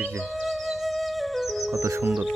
এই যে কত সুন্দর।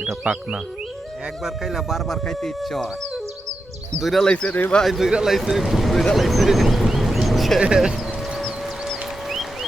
এটা পাকনা একবার খাইলে বারবার খাইতে ইচ্ছা হয়। দুইটা লাইছে রে ভাই দুইটা লাইছে দুইটা লাইছে।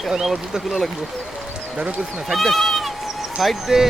কেমন আবার জুতা খোলা লাগবো। বেরো করিস না সাইড দে। সাইড দে।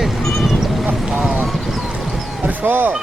আরে সর।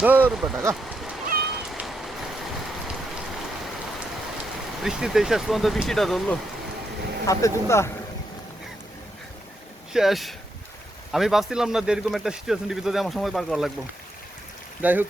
ধর বেটা যা। বৃষ্টিতে শেষ পর্যন্ত বৃষ্টিটা ধরলো। হাতে জুতা। শেষ। আমি ভাবছিলাম না যে এরকম একটা সিচুয়েশন ভিতরে আমার সময় পার করা লাগবো। যাই হোক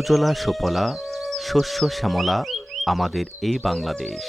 সুজলা সুফলা, শস্য শ্যামলা আমাদের এই বাংলাদেশ।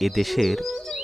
এদেশের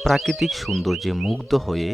প্রাকৃতিক সৌন্দর্যে মুগ্ধ হয়ে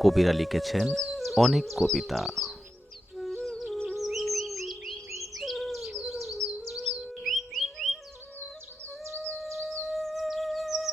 কবিরা লিখেছেন অনেক কবিতা।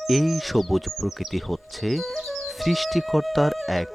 এই সবুজ প্রকৃতি হচ্ছে সৃষ্টিকর্তার এক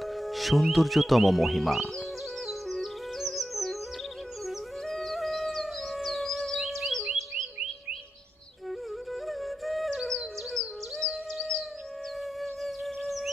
সৌন্দর্যতম মহিমা।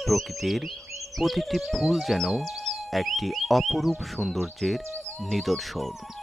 প্রকৃতির প্রতিটি ফুল যেন একটি অপরূপ সৌন্দর্যের নিদর্শন।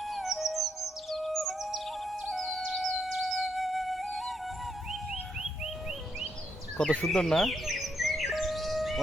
কত সুন্দর না?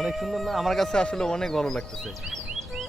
অনেক সুন্দর না? আমার কাছে আসলে অনেক ভালো লাগতেছে।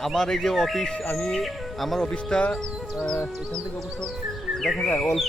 আমার এই যে অফিস, আমি, আমার অফিসটা এখান থেকে অবশ্য দেখা যায় অল্প।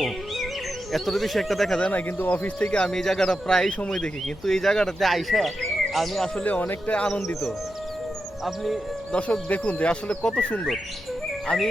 এতটা বেশি একটা দেখা যায় না, কিন্তু অফিস থেকে আমি এই জায়গাটা প্রায় সময় দেখি। কিন্তু এই জায়গাটাতে আইসা আমি আসলে অনেকটা আনন্দিত। আপনি দর্শক দেখুন যে আসলে কত সুন্দর। আমি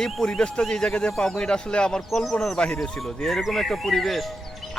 এই পরিবেশটা যে এই জায়গাতে পাবো, এটা আসলে আমার কল্পনার বাহিরে ছিল যে এরকম একটা পরিবেশ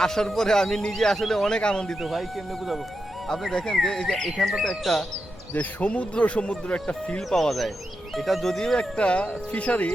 আসার পরে আমি নিজে আসলে অনেক আনন্দিত, ভাই। কেমনে বুঝাবো? আপনি দেখেন যে এখানটাতে একটা যে সমুদ্র সমুদ্র একটা ফিল পাওয়া যায়। এটা যদিও একটা ফিশারি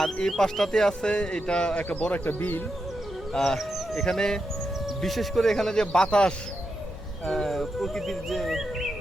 আর এই পাশটাতে আছে এটা একটা বড় একটা বিল। এখানে বিশেষ করে এখানে যে বাতাস প্রকৃতির যে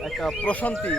একটা প্রশান্তি,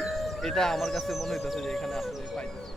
এটা আমার কাছে মনে হইতেছে যে এখানে আসলে পাইতেছি।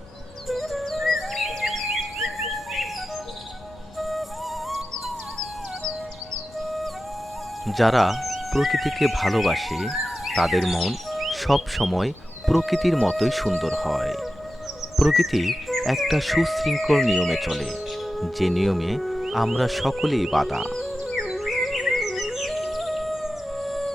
যারা প্রকৃতিকে ভালোবাসে, তাদের মন সব সময় প্রকৃতির মতোই সুন্দর হয়। প্রকৃতি একটা সুশৃঙ্খল নিয়মে চলে, যে নিয়মে আমরা সকলেই বাধা।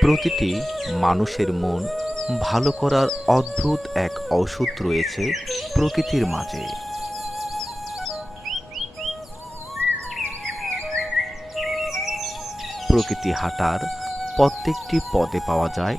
প্রতিটি মানুষের মন ভালো করার অদ্ভুত এক ঔষধ রয়েছে প্রকৃতির মাঝে। প্রকৃতি হাঁটার প্রত্যেকটি পদে পাওয়া যায়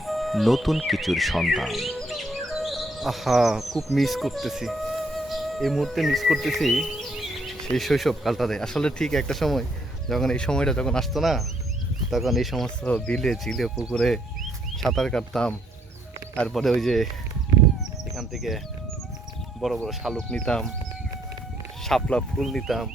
নতুন কিছুর সন্ধান। আহা, খুব মিস করতেছি। এই মুহূর্তে মিস করতেছি সেই শৈশব কালটাতে। আসলে ঠিক একটা সময়, যখন এই সময়টা যখন আসতো না, তখন এই সমস্ত বিলে, ঝিলে, পুকুরে সাঁতার কাটতাম। তারপরে ওই যে এখান থেকে বড় বড় শালুক নিতাম, শাপলা ফুল নিতাম।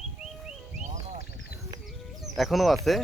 এখনও আছে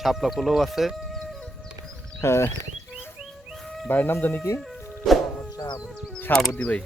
শাপলা ফুলও আছে। হ্যাঁ। ভাইয়ের নাম জানি কি? শাহাবুদ্দি ভাই।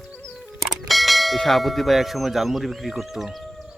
এই শাহাবুদ্দি ভাই একসময় জালমুড়ি বিক্রি করতো।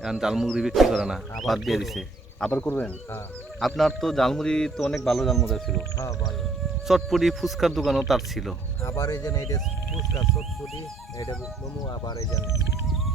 এখন জালমুড়ি বিক্রি করে না আবার বাদ দিয়ে দিছে। আবার করবেন? হ্যাঁ। আপনার তো জালমুড়ি তো অনেক ভালো জালমুড়ি ছিল। হ্যাঁ ভালো। চটপটি ফুচকার দোকানও তার ছিল। আবার এই যেন এটা ফুচকা চটপুরি এটা মোমো আবার এই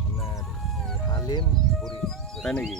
আপনার এই হালিম পুরি। তাই নাকি?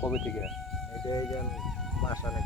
কবে থেকে? এটা এই যেন মাস অনেক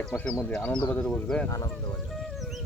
এক মাসের মধ্যে আনন্দবাজারে বসবেন? আনন্দ বাজার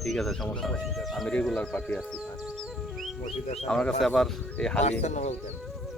ঠিক আছে সমস্যা নেই। আমি রেগুলার পার্টি আছি। আমার কাছে আবার এই হালি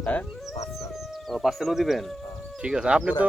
হ্যাঁ? পার্সেলও দিবেন? ঠিক আছে আপনি তো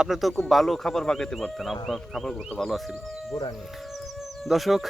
আপনি তো খুব ভালো খাবার পাকাইতে পারতেন। আপনার খাবার কত ভালো আছিল। দর্শক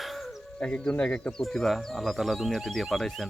এক একজন এক একটা প্রতিভা আল্লাহ তালা দুনিয়াতে দিয়ে পাঠাইছেন।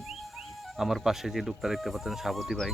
আমার পাশে যে লোকটা দেখতে পাচ্ছেন সাবতী ভাই।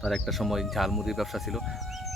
তার একটা সময় ঝালমুড়ির ব্যবসা ছিল।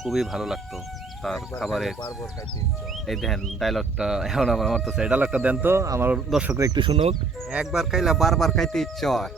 খুবই ভালো লাগতো। তার খাবারের। এই দেন ডায়লগটা এখন আমার মারতেছে এই ডায়লগটা দেন তো আমার দর্শকরা একটু শুনুক। একবার খাইলে বারবার খাইতে ইচ্ছা হয়।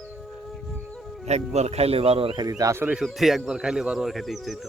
একবার খাইলে বারবার খাইতে ইচ্ছে আসলে সত্যি একবার খাইলে বারবার খাইতে ইচ্ছে তো।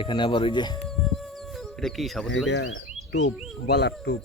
এখানে আবার ওই যে এটা কি এটা টুপ বলার টুপ।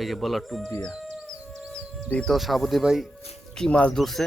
এই যে বলার টুপ দিয়া। দিই তো সাবুদি ভাই। কি মাছ ধরছে?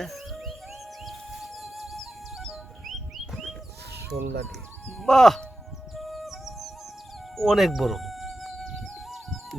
বাহ! অনেক বড়।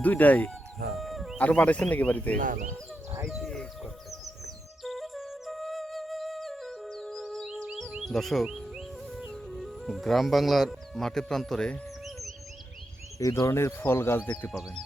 দুইটাই? হ্যাঁ। আরও পাঠাইছেন নাকি বাড়িতে? না না। দর্শক গ্রাম বাংলার মাঠে প্রান্তরে এই ধরনের ফল গাছ দেখতে পাবেন।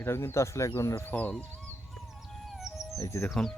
এটাও কিন্তু আসলে এক ধরনের ফল। এই যে দেখুন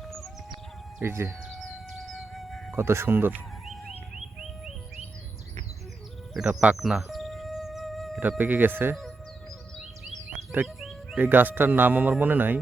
এই যে কত সুন্দর। এটা পাকনা এটা পেকে গেছে। এই গাছটার নাম আমার মনে নাই।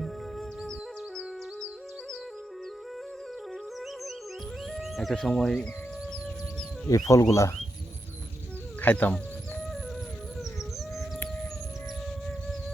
একটা সময় এই ফলগুলা খাইতাম।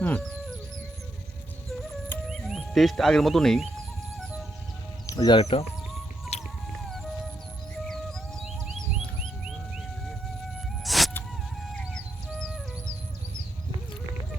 হুম। টেস্ট আগের মতো নেই। ওই আরেকটা।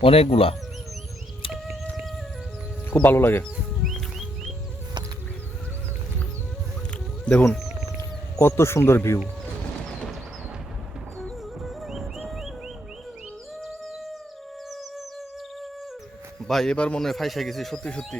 অনেকগুলা। খুব ভালো লাগে। দেখুন, কত সুন্দর ভিউ। ভাই, এবার মনে হয় ফাইসা গেছি, সত্যি সত্যি।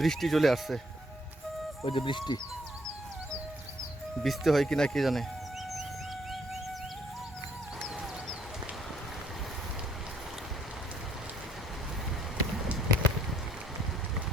বৃষ্টি চলে আসছে। ওই যে বৃষ্টি। বৃষ্টি হয় কিনা কে জানে।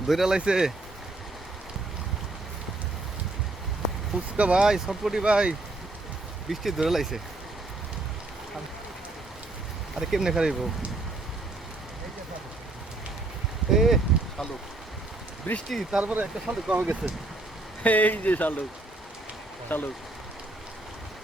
দইরা লাইছে। ফুচকা ভাই সটপটি ভাই বৃষ্টি ধরে লাইছে। আরে কেমনে খাইব এ শালুক। বৃষ্টি তারপরে একটা শালুক পাওয়া গেছে। এই যে শালুক। শালুক।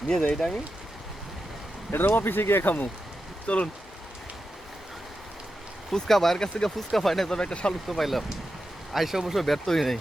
নিয়ে যাই এটা আমি। এটা অফিসে গিয়ে খামু। চলুন। ফুচকা ভাইয়ের কাছ থেকে ফুচকা পাই না তবে একটা শালুক তো পাইলাম। আইসা অবশ্য ব্যর্থই নেই।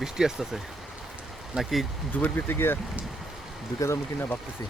বৃষ্টি আসতেছে। নাকি জুবের বিয়েতে গিয়ে ঢুকে যাব কিনা ভাবতেছি।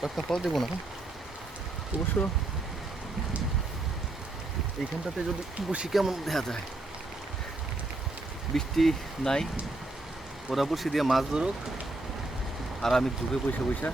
টাকা পাওয়া দেবো না অবশ্য এইখানটাতে যদি বসি কেমন দেখা যায়? বৃষ্টি নাই, ওরা বসে দিয়ে মাছ ধরুক, আর আমি ঝুঁকে বসে বসে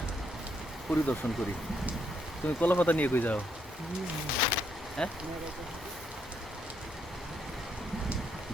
পরিদর্শন করি। তুমি কলা পাতা নিয়ে কই যাও? হ্যাঁ?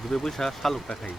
ঝুঁকে বসে শালুকটা খাই।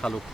শালুক।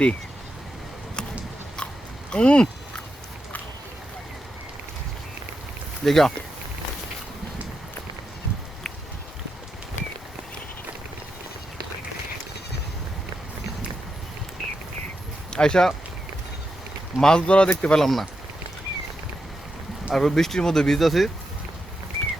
দি দেখো আয়সা মাছ ধরা দেখতে পেলাম না। আর বৃষ্টির মধ্যে বীজ আছে,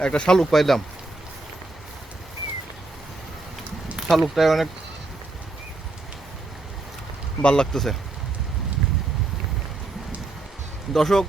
একটা শালুক পাইলাম। শালুকটাই অনেক ভালো লাগতেছে। দর্শক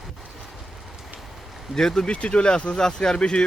যেহেতু বৃষ্টি চলে আসতেছে আজকে আর বেশি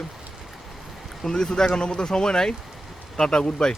কোনো কিছু দেখানোর মতো সময় নাই। টাটা গুড বাই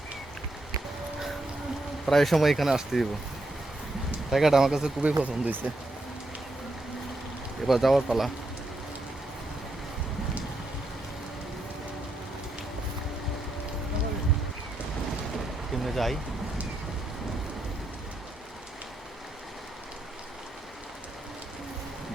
প্রায় সময় এখানে আসতে দিব জায়গাটা আমার কাছে খুবই পছন্দ হয়েছে এবার যাওয়ার পালা। কেমনে যাই।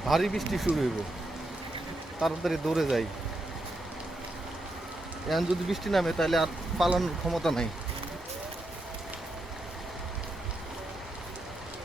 ভারী বৃষ্টি শুরু হইব। তাড়াতাড়ি দৌড়ে যাই। এখন যদি বৃষ্টি নামে, তাহলে আর পালানোর ক্ষমতা নাই।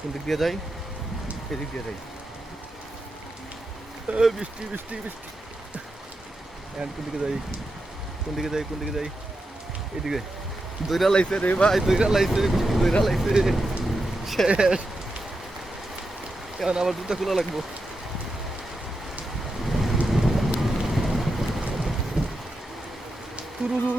কোন দিক দিয়ে যাই, এদিক দিয়ে যাই। বৃষ্টি বৃষ্টি বৃষ্টি। এখন কোন দিকে যাই? কোন দিকে যাই, কোন দিকে যাই? এদিকে। দৈরা লাইছে রে ভাই, দৈরা লাইছে, বৃষ্টি দৈরা লাইছে। এখন আবার জুতা খোলা লাগবো।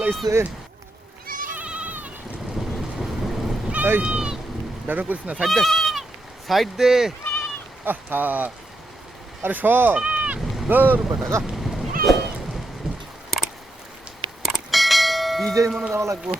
লাইছে এই করিস না, সাইড দে। সাইড দে। আরে, সর। ধর বেটা যা ডিজেই মনে যাওয়া লাগবো।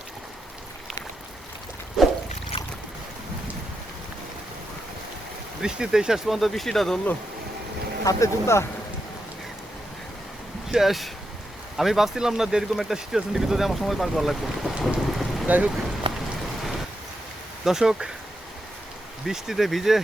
বৃষ্টিতে শেষ পর্যন্ত বৃষ্টিটা ধরলো। হাতে জুতা। শেষ। আমি ভাবছিলাম না যে এরকম একটা সিচুয়েশনের ভিতরে আমার সময় পার করা লাগবে। যাই হোক। দর্শক, বৃষ্টিতে ভিজে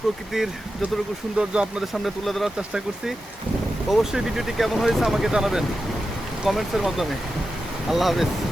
প্রকৃতির যতটুকু সৌন্দর্য আপনাদের সামনে তুলে ধরার চেষ্টা করছি, অবশ্যই ভিডিওটি কেমন হয়েছে আমাকে জানাবেন কমেন্টসের মাধ্যমে। আল্লাহ হাফেজ।